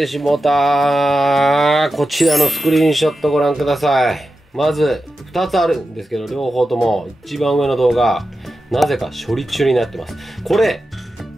ってしもたこちらのスクリーンショットご覧ください。まず2つあるんですけど両方とも一番上の動画なぜか処理中になってます。これ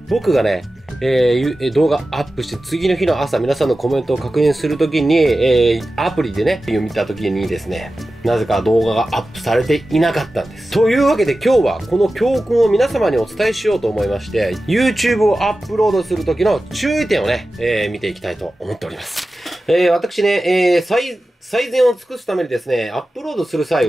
僕がねえー、動画アップして次の日の朝皆さんのコメントを確認するときに、えー、アプリでね、読みたときにですね、なぜか動画がアップされていなかったんです。というわけで今日はこの教訓を皆様にお伝えしようと思いまして、YouTube をアップロードするときの注意点をね、えー、見ていきたいと思っております。えー、私ね、えー、最、最善を尽くすためにですね、アップロードする際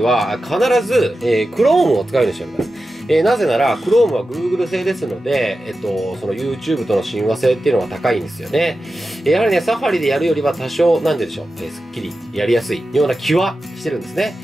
は必ず、えー、Chrome を使うようにしております。えー、なぜなら、Chrome は Google 製ですので、えっと、その YouTube との親和性っていうのは高いんですよね。やはりね、サファリでやるよりは多少、なんででしょう、えー、すっきりやりやすいような気はしてるんですね。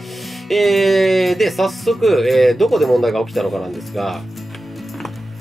えー、で、早速、えー、どこで問題が起きたのかなんですが、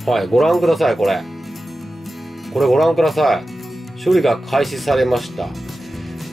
はい、ご覧ください、これ。これご覧ください。処理が開始されました。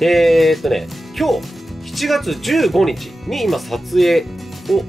えー、っとね、今日、7月15日に今撮影を、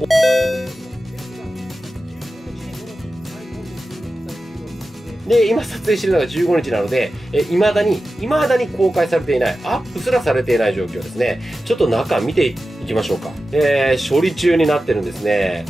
で、今撮影してるのが15日なので、えー、未だに、未だに公開されていない、アップすらされていない状況ですね。ちょっと中見ていきましょうか。えー、処理中になってるんですね。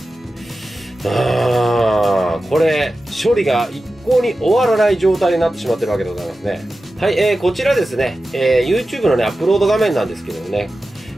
あー、これ、処理が一向に終わらない状態になってしまってるわけでございますね。はい、えー、こちらですね、えー、YouTube のね、アップロード画面なんですけどね、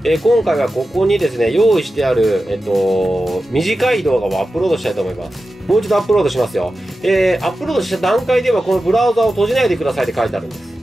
えー、今回はここにですね、用意してある、えっと、短い動画をアップロードしたいと思います。もう一度アップロードしますよ。えー、アップロードした段階ではこのブラウザを閉じないでくださいって書いてあるんです。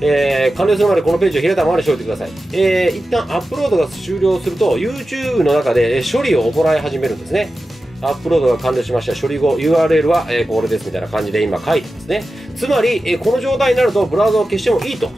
えー、完了するまでこのページを開いたままにしておいてください。えー、一旦アップロードが終了すると、YouTube の中で処理を行い始めるんですね。アップロードが完了しました。処理後、URL は、えー、これですみたいな感じで今書いてますね。つまり、えー、この状態になるとブラウザを消してもいいと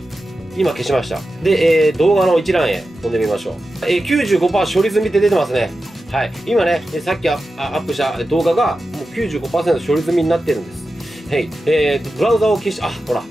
今消しました。で、えー、動画の一覧へ飛んでみましょう、えー、95%処理済みって出てますね。はい。今ねさっきアップした動画がもう95%処理済みになってるんです。はい。えー、ブラウザを消しあほら。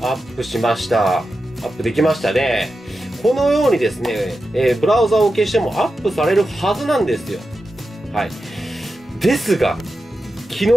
アップしました。アップできましたね。このようにですね、えー、ブラウザを消してもアップされるはずなんですよ。はい。ですが昨日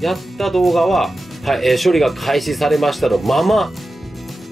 やった動画は、はいえー、処理が開始されましたのまま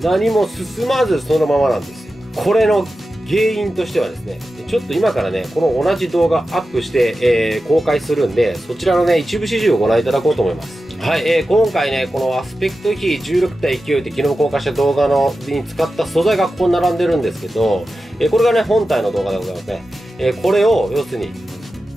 何も進まずそのままなんですよ。これの原因としてはですねちょっと今からねこの同じ動画アップして、えー、公開するんでそちらのね一部始終をご覧いただこうと思います。はい、えー、今回ねこのアスペクト比16対勢いって昨日公開した動画のに使った素材がここに並んでるんですけど、えー、これがね本体の動画でございますね、えー、これを要するに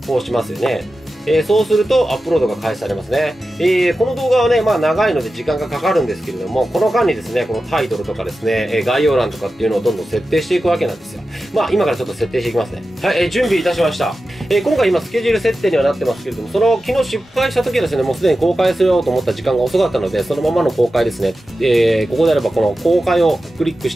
こうしますよねえー、そうするとアップロードが開始されますね、えー、この動画はね、まあ長いので時間がかかるんですけれども、この間にですね、このタイトルとかですね、え、概要欄とかっていうのをどんどん設定していくわけなんですよ。まあ今からちょっと設定していきますね。はい、えー、準備いたしました。え、今回今スケジュール設定にはなってますけれども、その昨日失敗した時はですね、もうすでに公開するようと思った時間が遅かったので、そのままの公開ですね。え、ここであればこの公開をクリックし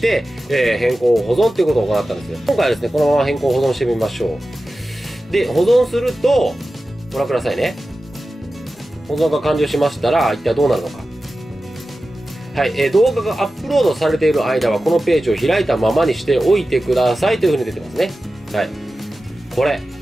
て、え、変更を保存っていうことを行ったんですよ。今回はですね、このまま変更保存してみましょう。で、保存すると、ご覧くださいね。保存が完了しましたら、一体どうなるのか。はい、えー、動画がアップロードされている間は、このページを開いたままにしておいてくださいというふうに出てますね。はい。これ。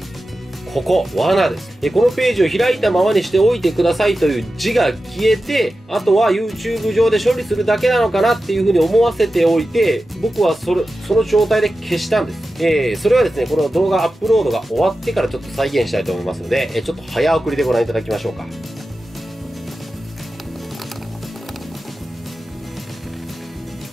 ここ、罠です。で、このページを開いたままにしておいてくださいという字が消えて、あとは YouTube 上で処理するだけなのかなっていうふうに思わせておいて、僕はそれ、その状態で消したんです。えー、それはですね、この動画アップロードが終わってからちょっと再現したいと思いますので、え、ちょっと早送りでご覧いただきましょうか。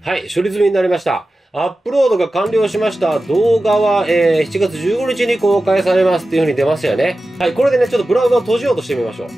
はい、処理済みになりました。アップロードが完了しました。動画は、えー、7月15日に公開されますっていう風に出ましたよね。はい、これでね、ちょっとブラウザを閉じようとしてみましょう。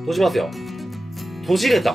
閉じますよ。閉じれた。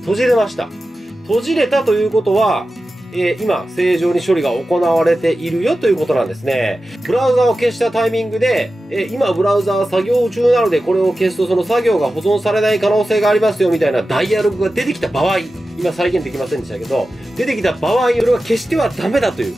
閉じれました。閉じれたということは、えー、今、正常に処理が行われているよということなんですね。ブラウザを消したタイミングで、えー、今、ブラウザは作業中なので、これを消すとその作業が保存されない可能性がありますよみたいなダイアログが出てきた場合、今再現できませんでしたけど出てきた場合それは消してはダメだという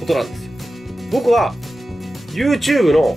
ことなんですよ。僕は YouTube の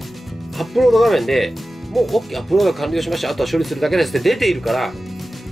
アップロード画面でもう OK アップロード完了しました。あとは処理するだけです。って出ているから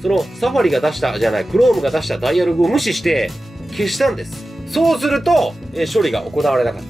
そのサファリが出したじゃない Chrome が出したダイアログを無視して消したんです。そうすると、え処理が行われなかっ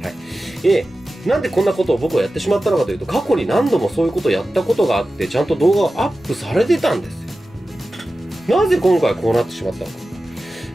た、はい。えなんでこんなことを僕はやってしまったのかというと過去に何度もそういうことをやったことがあってちゃんと動画をアップされてたんですなぜ今回こうなってしまったのか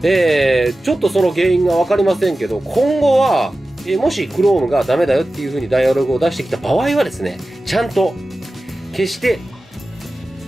えー、ちょっとその原因が分かりませんけど今後は、え、もし Chrome がダメだよっていう風にダイアログを出してきた場合はですねちゃんと消して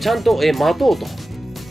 ちゃんと、え、待とうと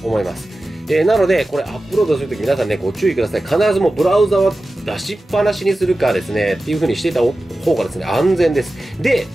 思いますえー、なので、これアップロードするとき皆さんね、ご注意ください。必ずもうブラウザは出しっぱなしにするかですね、っていう風にしてた方がですね、安全です。で、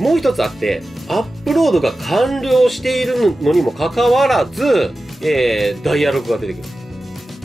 もう一つあって、アップロードが完了しているのにもかかわらず、えー、ダイアログが出てくる。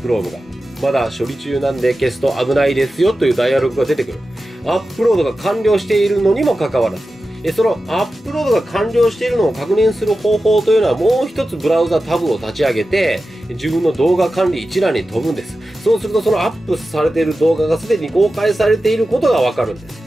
Chrome が。まだ処理中なんで消すと危ないですよというダイアログが出てくる。アップロードが完了しているのにもかかわらず。そのアップロードが完了しているのを確認する方法というのはもう一つブラウザタブを立ち上げて自分の動画管理一覧に飛ぶんですそうするとそのアップされている動画がすでに公開されていることがわかるんです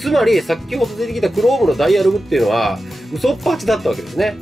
つまり先ほど出てきた Chrome のダイアログっていうのは嘘っぱちだったわけですね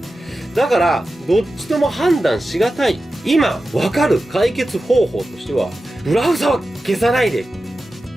だからどっちとも判断しがたい。今わかる解決方法としてはブラウザは消さないでっ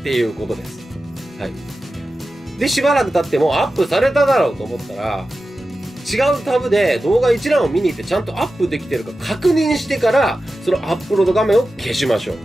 ていうことです。はい。でしばらく経ってもアップされただろうと思ったら違うタブで動画一覧を見に行ってちゃんとアップできてるか確認してからそのアップロード画面を消しましょう。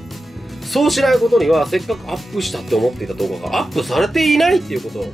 そうしないことにはせっかくアップしたって思っていた動画がアップされていないっていうこと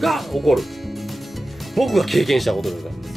が起こる。僕が経験したことでございます。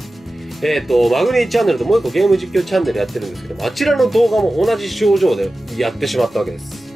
えっ、ー、とマグニーチャンネルともう一個ゲーム実況チャンネルやってるんですけどもあちらの動画も同じ症状でやってしまったわけです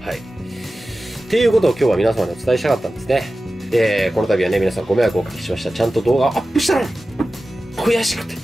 はいっていうことを今日は皆様にお伝えしたかったんですねえー、この度はね、皆さんご迷惑をおかけしました。ちゃんと動画をアップしたの悔しくて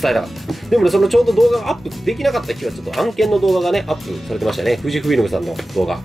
伝えなかった。でもね、そのちょうど動画がアップできなかった日は、ちょっと案件の動画がね、アップされてましたね。富士フィルムさんの動画。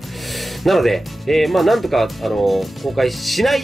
なので、えー、まあ、なんとか、あのー、公開しない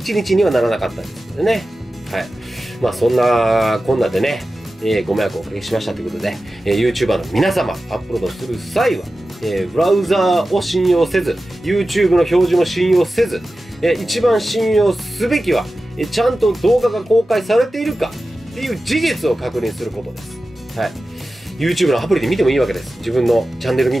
一日にはならなかったんですけどね。はい。まあ、そんなこんなでね、えー、ご迷惑をおかけしましたということで、えー、YouTuber の皆様、アップロードする際は、えー、ブラウザーを信用せず YouTube の表示も信用せず、えー、一番信用すべきは、えー、ちゃんと動画が公開されているかっていう事実を確認することです。はい YouTube のアプリで見てもいいわけです。自分のチャンネル見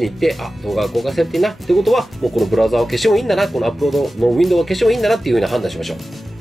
に行って、あ、動画が公開されていいなってことは、もうこのブラウザを消してもいいんだな、このアップロードのウィンドウを消してもいいんだなっていうふうに判断しましょう。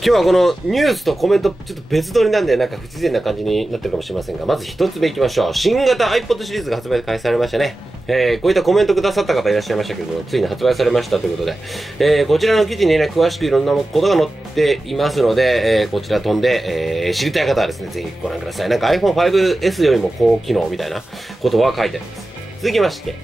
今日はこのニュースとコメントちょっと別撮りなんでなんか不自然な感じになってるかもしれませんが、まず一つ目いきましょう。新型 iPod シリーズが発売開始されましたね。えー、こういったコメントくださった方いらっしゃいましたけども、ついに発売されましたということで、えー、こちらの記事にね、詳しくいろんなことが載っていますので、えー、こちら飛んで、え、知りたい方はですね、ぜひご覧ください。なんか iPhone5S よりも高機能みたいなことは書いてあります。続きまして、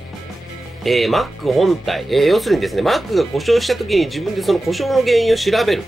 えー、Mac 本体、えー、要するにですね、Mac が故障した時に自分でその故障の原因を調べる。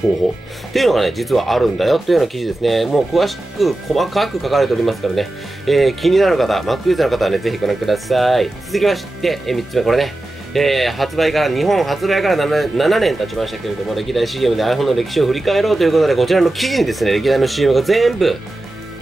方法っていうのがね、実はあるんだよというような記事ですね。もう詳しく細かく書かれておりますからね、えー、気になる方、Mac ユーザーの方はね、ぜひご覧ください。続きまして、えー、3つ目これね。えー、発売から、日本発売から 7, 7年経ちましたけれども、歴代 CM で iPhone の歴史を振り返ろうということで、こちらの記事にですね、歴代の CM が全部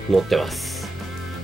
載ってます。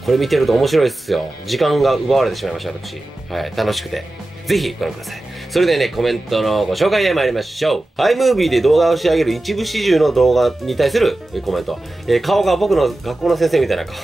これ見てると面白いですよ。時間が奪われてしまいました、私。はい、楽しくて。ぜひご覧ください。それでね、コメントのご紹介へ参りましょう。iMovie で動画を仕上げる一部始終の動画に対するコメント。えー、顔が僕の学校の先生みたいな顔。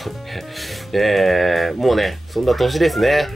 えー、もうね、そんな年ですね。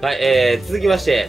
はい、えー、続きまして、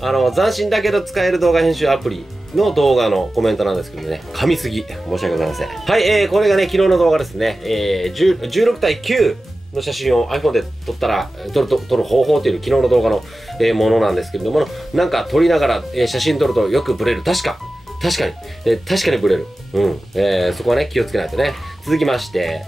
あの、斬新だけど使える動画編集アプリの動画のコメントなんですけどね、噛みすぎ。申し訳ございません。はい、えー、これがね、昨日の動画ですね。えー、16対9。の写真を iPhone で撮ったら撮る撮る方法という昨日の動画の、え、ものなんですけれどもなんか撮りながら、え、写真撮るとよくブレる。確か。確かに、え、確かにブレる。うん、え、そこはね気をつけないとね。続きまして。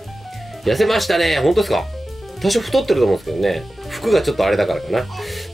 痩せましたね。本当ですか？多少太ってると思うんですけどね。服がちょっとあれだからかな。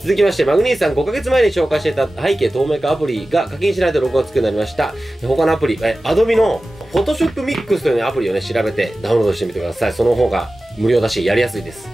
続きましてマグニーさん5ヶ月前に紹介していた背景透明化アプリが課金しないと録画つくようになりました。他のアプリえアドビの Photoshop Mix という、ね、アプリをね調べてダウンロードしてみてください。その方が無料だし、やりやすいです。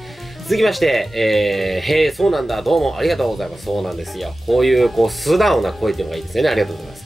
続きまして、えー、へえ、そうなんだ、どうもありがとうございます。そうなんですよ。こういう、こう、素直な声っていうのがいいですよね。ありがとうございます。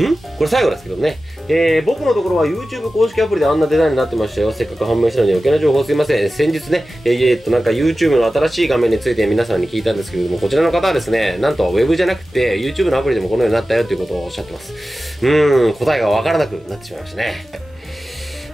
ん？これ最後ですけどね。えー、僕のところは YouTube 公式アプリであんなデザインになってましたよ。せっかく判明したのに余計な情報すいません。先日ね、えー、えー、っと、なんか YouTube の新しい画面について皆さんに聞いたんですけれども、こちらの方はですね、なんと Web じゃなくて YouTube のアプリでもこのようになったよということをおっしゃってます。うーん、答えがわからなくなってしまいましたね。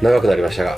長くなりましたが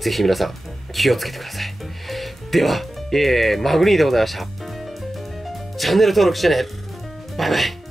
ぜひ皆さん気をつけてください。では、えー、マグニーでございました。チャンネル登録してね。バイバイ。